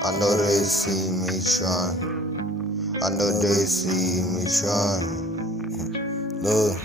I know they see me trying. I know they see me trying. Look,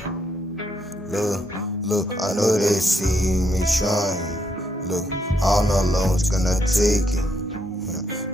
look, look. I know they see me trying. Look, I don't know how long it's gonna take it.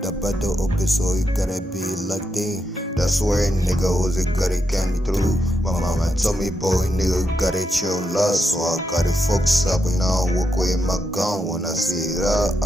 The battle open, so you gotta be lucky. That's where nigga was it gotta get me through. My mama told me, boy, nigga, gotta chill lust. So I gotta focus up and now walk with my gun when I see it out.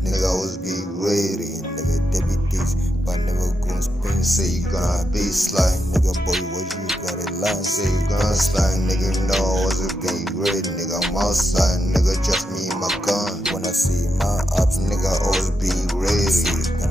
Nigga, always be ready. Nigga, they be this, but never gonna spin. Say you gonna be slide. Nigga, boy, what you gotta lie? Say you gonna slide. Nigga, no, I wasn't getting ready. Nigga, I'm. Nigga, just me and my gun. When I see my ops, nigga, always be ready.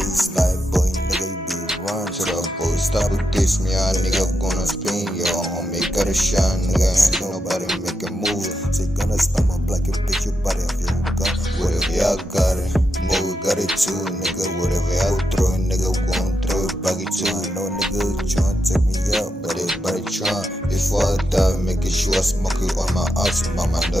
Slide, boy, nigga, you be run. Shut up, boy, stop with this, me, ah, nigga, gonna spin. Yo, homie, gotta shine, nigga, ain't nobody make a move. Say, gonna stop my black and bitch, your body, I feel gun. Whatever y'all got it, nigga, got it too, nigga, whatever y'all throw nigga, gon' throw it back it too. I know nigga tryna take me up, but everybody trying. Before I die, making sure I smoke it on my ass. Mama know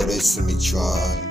they see me trying.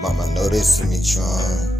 Mama know they see me trying.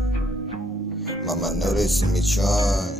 Mama know they see me trying.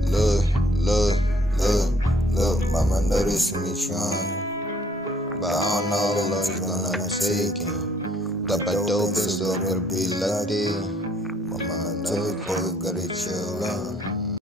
Look, look, look, look. Mama know they see me trying. But I don't know how long it's gonna take it. The battle is so gonna be this. Mama know it, boy, gotta chill out.